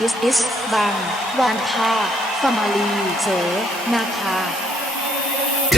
This is บางวานคาฟามาลีเสนาคา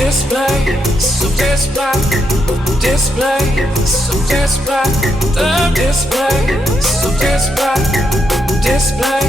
Display, so display, display, so display, the display, so display, display,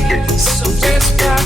so display.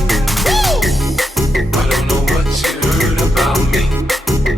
I don't know what you heard about me,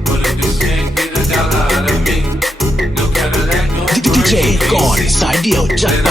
but if you can't get a dollar out of me, no Cadillac, no ดีเจก่อนสายเดี่ยวจัดไป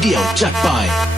ideal by.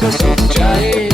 का सुख जाए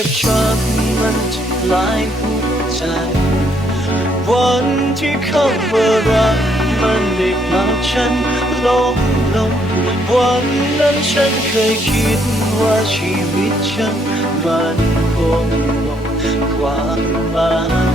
็บช้ำมันทำลายหัวใจ วันที่เข้ามารักมันได้พาฉันลงลง วันนั้นฉันเคยคิดว่าชีวิตฉันมันคงหมดความหมาย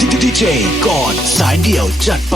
ดีเจก่อนสายเดี่ยวจัดไป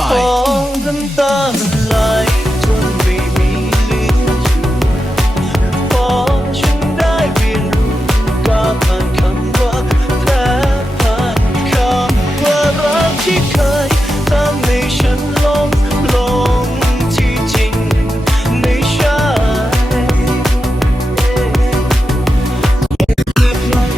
น้ำตาไหล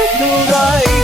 Durai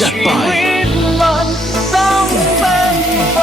จัดไปมันต้องเป็นไป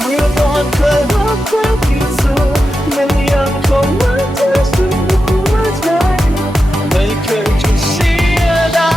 เมื่อตอนเคยรักเธอที่สุดมันยังคงรักเธอสุดหัวใจไม่เคยจะเสียดา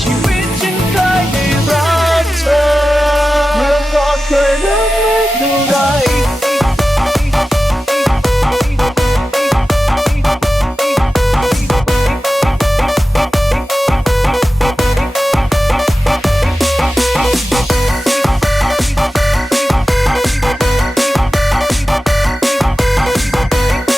ชีวิตฉันเคยได้รักเธอเมื่อตอนเคยรักไม่ด้